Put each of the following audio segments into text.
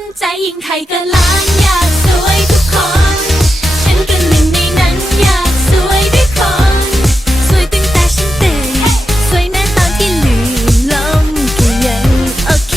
นใจยิ่งใครก็ล้านอยากสวยทุกคน ฉันก็หนึ่งในนั้นอยากสวยด้วยคน สวยตั้งแต่ฉันตื่น สวยแม้ตอนที่ลืมลมก็ยังโอเค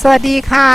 สวัสดีค่ะ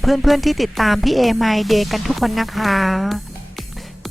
เพื่อนๆที่ติดตามพี่เอ My Day กันทุกคนนะคะ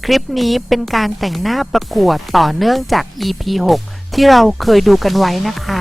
คลิปนี้เป็นการแต่งหน้าประกวดต่อเนื่องจาก EP 6ที่เราเคยดูกันไว้นะคะ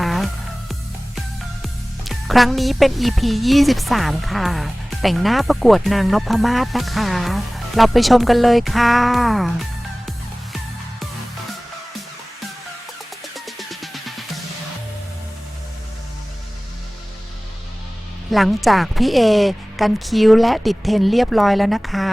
ครั้งนี้เป็น EP 23 ค่ะ แต่งหน้าประกวดนางนพมาศนะคะ เราไปชมกันเลยค่ะหลังจากพี่เอกันคิ้วและติดเทนเรียบร้อยแล้วนะคะ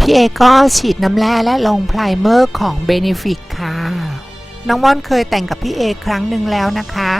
พี่เอก็ฉีดน้ำแร่และลงไพรเมอร์ของ Benefit ค่ะ น้องม่อนเคยแต่งกับพี่เอครั้งหนึ่งแล้วนะคะ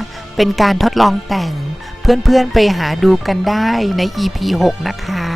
เป็นการทดลองแต่ง เพื่อนๆไปหาดูกันได้ใน EP 6 นะคะ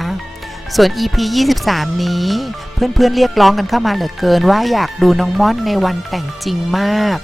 ส่วน EP 23 นี้ เพื่อนๆเรียกร้องกันเข้ามาเหลือเกินว่าอยากดูน้องม่อนในวันแต่งจริงมาก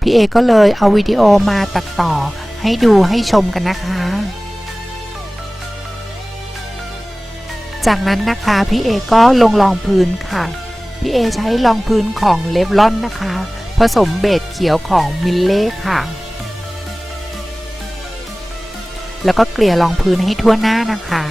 พี่เอก็เลยเอาวิดีโอมาตัดต่อให้ดูให้ชมกันนะคะจากนั้นนะคะพี่เอก็ลงรองพื้นค่ะ พี่เอใช้รองพื้นของเลฟลอนนะคะ ผสมเบจเขียวของมิลเล่ค่ะ แล้วก็เกลี่ยรองพื้นให้ทั่วหน้านะคะ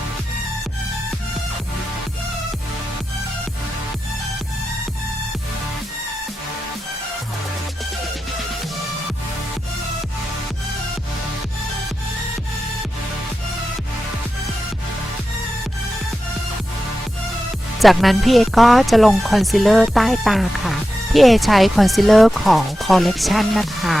จากนั้นพี่เอก็จะลงคอนซีลเลอร์ใต้ตาค่ะ พี่เอใช้คอนซีลเลอร์ของ Collection นะคะ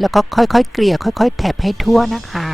แล้วก็ค่อยๆ เกลี่ยค่อย ๆ แถบให้ทั่วนะคะ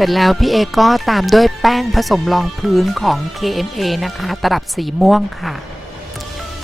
ร็จแล้วพี่เอก็ตามด้วยแป้งผสมรองพื้นของ KMA นะคะ ตลับสีม่วงค่ะ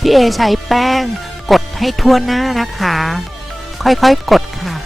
พี่เอใช้แป้งกดให้ทั่วหน้านะคะ ค่อยๆกดค่ะ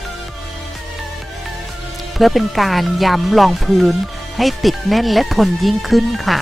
เพื่อเป็นการย้ำรองพื้นให้ติดแน่นและทนยิ่งขึ้นค่ะ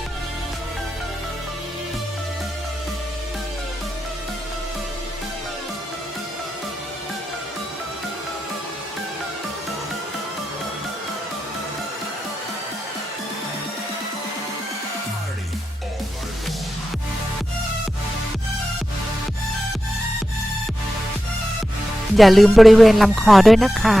อย่าลืมบริเวณลำคอด้วยนะคะ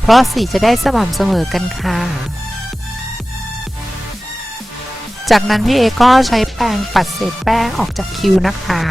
เพราะสีจะได้สม่ำเสมอกันค่ะ จากนั้นพี่เอก็ใช้แปรงปัดเศษแป้งออกจากคิ้วนะคะ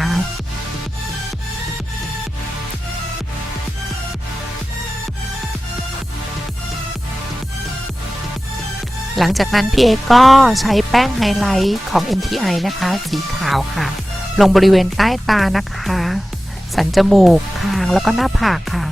หลังจากนั้นพี่เอก็ใช้แป้งไฮไลท์ของ MTI นะคะ สีขาวค่ะ ลงบริเวณใต้ตานะคะ สันจมูก คางแล้วก็หน้าผากค่ะ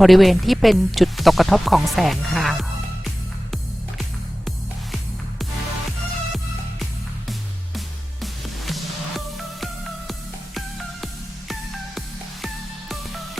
บริเวณที่เป็นจุดตกกระทบของแสงค่ะ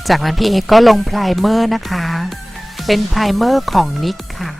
จากนั้นพี่เอก็ลงไพรเมอร์นะคะ เป็นไพรเมอร์ของนิกค่ะ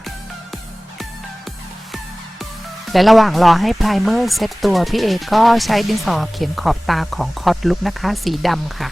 และระหว่างรอให้ไพรเมอร์เซตตัว พี่เอก็ใช้ดินสอเขียนขอบตาของคอตลุกนะคะ สีดำค่ะ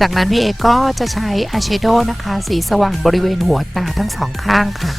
จากนั้นพี่เอก็จะใช้อายแชโดว์นะคะ สีสว่างบริเวณหัวตาทั้งสองข้างค่ะ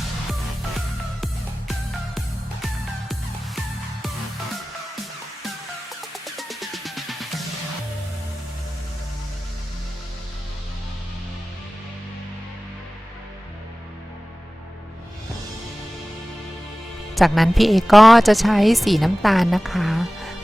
จากนั้นพี่เอก็จะใช้สีน้ำตาลนะคะ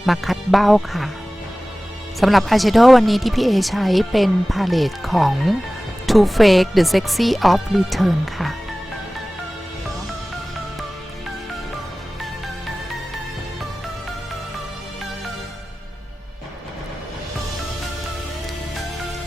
มาคัดเบ้าค่ะ สำหรับอายแชโดว์วันนี้ที่พี่เอใช้เป็นพาเลตของ Too Fake The Sexy of Return ค่ะ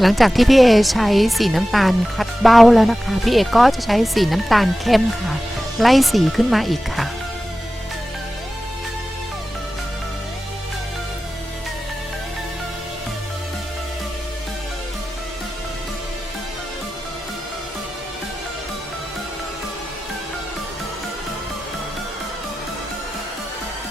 หลังจากที่พี่เอใช้สีน้ำตาลคัดเบ้าแล้วนะคะ พี่เอก็จะใช้สีน้ำตาลเข้มค่ะ ไล่สีขึ้นมาอีกค่ะ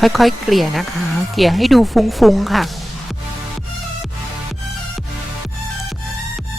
ค่อยๆ เกลี่ยนะคะ เกลี่ยให้ดูฟุ้งๆค่ะ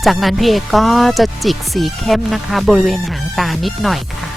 จากนั้นพี่เอก็จะจิกสีเข้มนะคะ บริเวณหางตานิดหน่อยค่ะ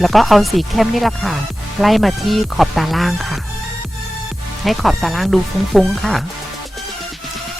แล้วก็เอาสีเข้มนี่แหละค่ะ ไล่มาที่ขอบตาล่างค่ะ ให้ขอบตาล่างดูฟุ้งๆ ค่ะ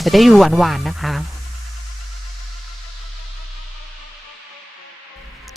จะได้ดูหวานๆ นะคะ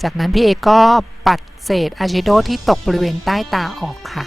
จากนั้นพี่เอก็ปัดเศษอายแชโดว์ที่ตกบริเวณใต้ตาออกค่ะ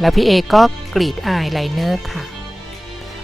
แล้วพี่เอก็กรีดอายไลเนอร์ค่ะ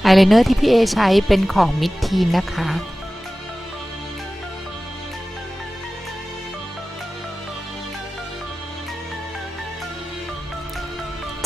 อายไลเนอร์ที่พี่เอใช้เป็นของมิดทีนนะคะ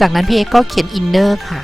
จากนั้นพี่เอ็กก็เขียนอินเนอร์ค่ะ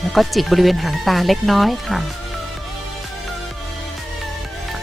แล้วก็จิกบริเวณหางตาเล็กน้อยค่ะ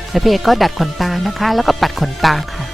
แล้วพี่เอกก็ดัดขนตานะคะ แล้วก็ปัดขนตาค่ะ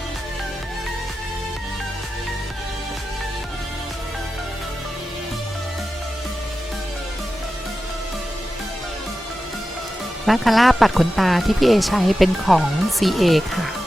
มาคาร่าปัดขนตาที่พี่เอใช้เป็นของ CA ค่ะ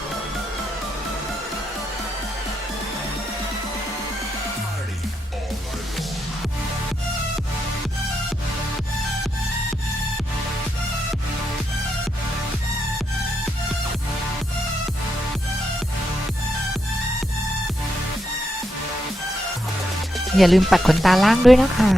อย่าลืมปัดขนตาล่างด้วยนะคะ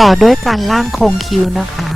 ต่อด้วยการล่างโครงคิ้วนะคะ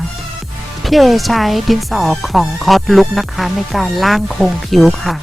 พี่เอใช้ดินสอของคอตลุกนะคะในการล่างโครงคิ้วค่ะ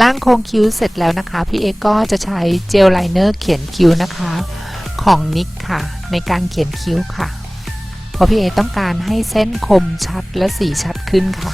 ล่างโครงคิ้วเสร็จแล้วนะคะ พี่เอก็จะใช้เจลไลเนอร์เขียนคิ้วนะคะของนิกค่ะ ในการเขียนคิ้วค่ะ เพราะพี่เอต้องการให้เส้นคมชัดและสีชัดขึ้นค่ะ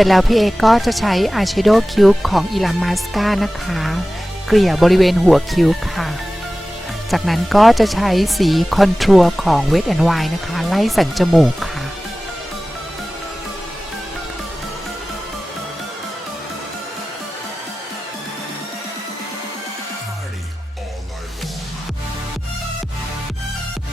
ร็จแล้วพี่เอก็จะใช้อายแชโดว์คิ้วของอิลามาสกานะคะ เกลี่ยบริเวณหัวคิ้วค่ะ จากนั้นก็จะใช้สีคอนทัวร์ของ Wet n Wild นะคะ ไล่สันจมูกค่ะ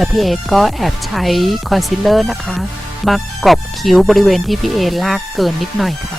แล้วพี่เอก็แอบใช้คอนซีลเลอร์นะคะ มากรบคิ้วบริเวณที่พี่เอลากเกินนิดหน่อยค่ะ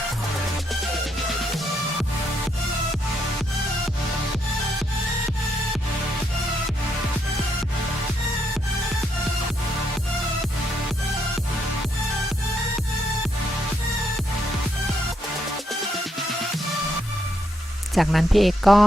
จากนั้นพี่เอกก็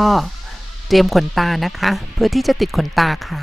เตรียมขนตานะคะ เพื่อที่จะติดขนตาค่ะ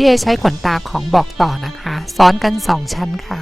พี่เอใช้ขนตาของบอกต่อนะคะ ซ้อนกัน 2 ชั้นค่ะ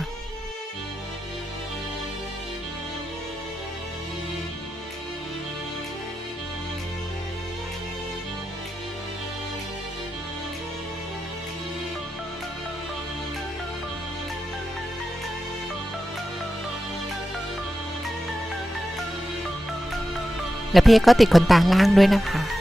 แล้วพี่ก็ติดขนตาล่างด้วยนะคะ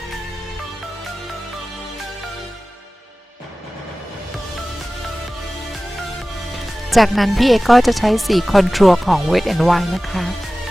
จากนั้นพี่เอก็จะใช้สีคอนทัวร์ของ Wet n Wild นะคะ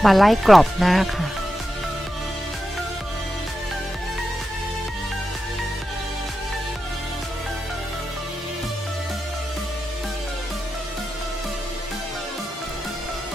มาไล่กรอบหน้าค่ะ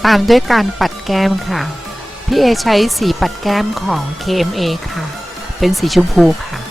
ตามด้วยการปัดแก้มค่ะ พี่เอใช้สีปัดแก้มของ KMA ค่ะ เป็นสีชมพูค่ะ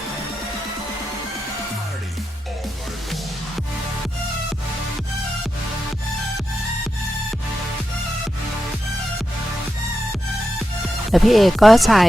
แล้วพี่เอก็ใช้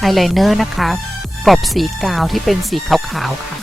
อายไลเนอร์นะคะกลบสีกาวที่เป็นสีขาวๆค่ะ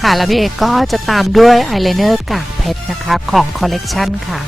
ค่ะแล้วพี่เอก็จะตามด้วยอายไลเนอร์กากเพชรนะคะของคอลเลกชันค่ะ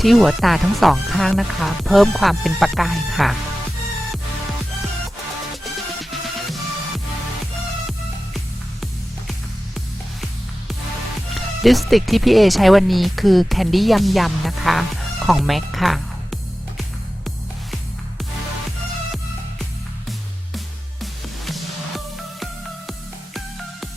ที่หัวตาทั้งสองข้างนะคะ เพิ่มความเป็นประกายค่ะ ลิปสติกที่พี่เอใช้วันนี้คือแคนดี้ยำยำนะคะ ของแม็กค่ะ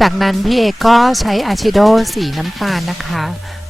จากนั้นพี่เอก็ใช้อาชิโดสีน้ำตาลนะคะ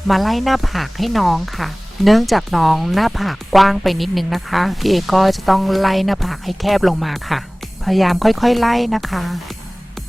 มาไล่หน้าผากให้น้องค่ะ เนื่องจากน้องหน้าผากกว้างไปนิดนึงนะคะ พี่เอก็จะต้องไล่หน้าผากให้แคบลงมาค่ะ พยายามค่อยๆไล่นะคะ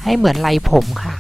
ให้เหมือนไล่ผมค่ะ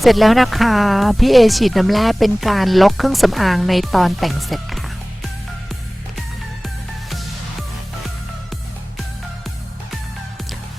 เสร็จแล้วนะคะ พี่เอฉีดน้ำแร่เป็นการลกเครื่องสำอางในตอนแต่งเสร็จค่ะ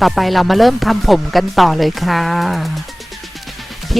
ต่อไปเรามาเริ่มทำผมกันต่อเลยค่ะ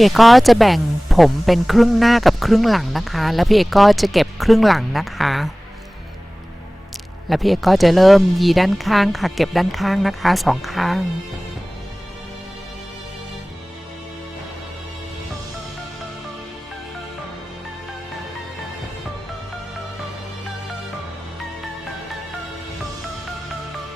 พี่เอกก็จะแบ่งผมเป็นครึ่งหน้ากับครึ่งหลังนะคะ แล้วพี่เอกก็จะเก็บครึ่งหลังนะคะ แล้วพี่เอกก็จะเริ่มยีด้านข้างค่ะ เก็บด้านข้างนะคะสองข้าง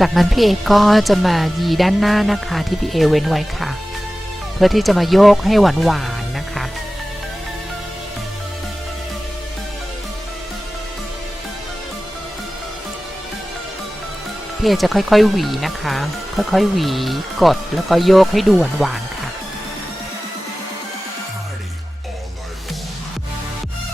จากนั้นพี่เอก็จะมายีด้านหน้านะคะที่พี่เอเว้นไว้ค่ะ เพื่อที่จะมาโยกให้หวานหวานนะคะ พี่เอจะค่อยๆหวีนะคะ ค่อยๆหวีกดแล้วก็โยกให้ดูหวานหวาน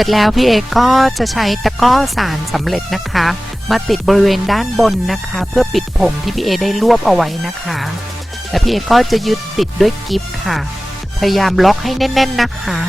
ร็จแล้วพี่เอก็จะใช้ตะกร้อสารสำเร็จนะคะ มาติดบริเวณด้านบนนะคะ เพื่อปิดผมที่พี่เอได้รวบเอาไว้นะคะ และพี่เอก็จะยึดติดด้วยกิฟต์ค่ะ พยายามล็อกให้แน่น ๆนะคะ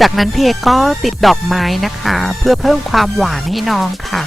จากนั้นพี่เอก็ติดดอกไม้นะคะ เพื่อเพิ่มความหวานให้น้องค่ะ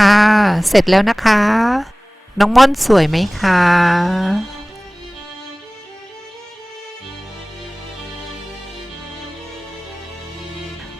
ค่ะ เสร็จแล้วนะคะ น้องม่อนสวยไหมคะ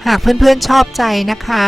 หากเพื่อนๆชอบใจนะคะ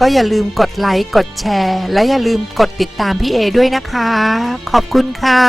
ก็อย่าลืมกดไลค์กดแชร์ และอย่าลืมกดติดตามพี่เอด้วยนะคะ ขอบคุณค่ะ